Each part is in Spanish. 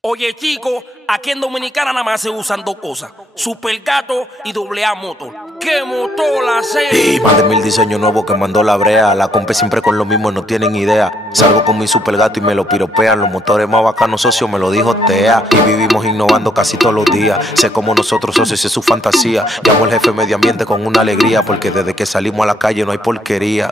Oye, chico, aquí en Dominicana nada más se usan dos cosas: Super Gato y Doble A Motor. ¡Qué motor la Y más de mil diseños nuevos que mandó la brea. La compe siempre con lo mismo, no tienen idea. Salgo con mi super gato y me lo piropean. Los motores más bacanos, socio, me lo dijo TEA. Y vivimos innovando casi todos los días. Sé como nosotros, socios, es su fantasía. Llamo al jefe medio ambiente con una alegría. Porque desde que salimos a la calle no hay porquería.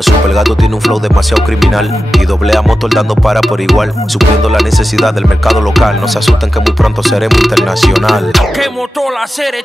Super gato tiene un flow demasiado criminal. Y doble A motor dando para por igual. Supliendo la necesidad del mercado local. No se asusten que muy pronto seremos internacional. ¡Qué motor la serie,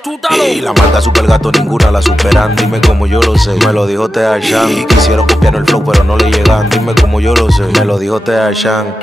Y la marca super gato ninguna la superan. Dime como yo lo sé. Me lo dijo Tea Shan. Quisieron copiar el flow, pero no le llegan. Dime como yo lo sé. Me lo dijo Shan.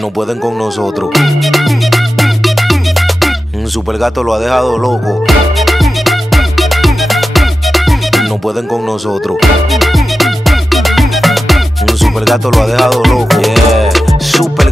No pueden con nosotros. Un super gato lo ha dejado loco. No pueden con nosotros. Un super gato lo ha dejado loco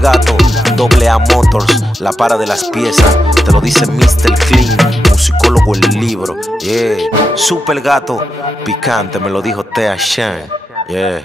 gato, doble A Motors, la para de las piezas, te lo dice Mr. Clean, musicólogo el libro, yeah, super gato, picante, me lo dijo Tea Shan, yeah.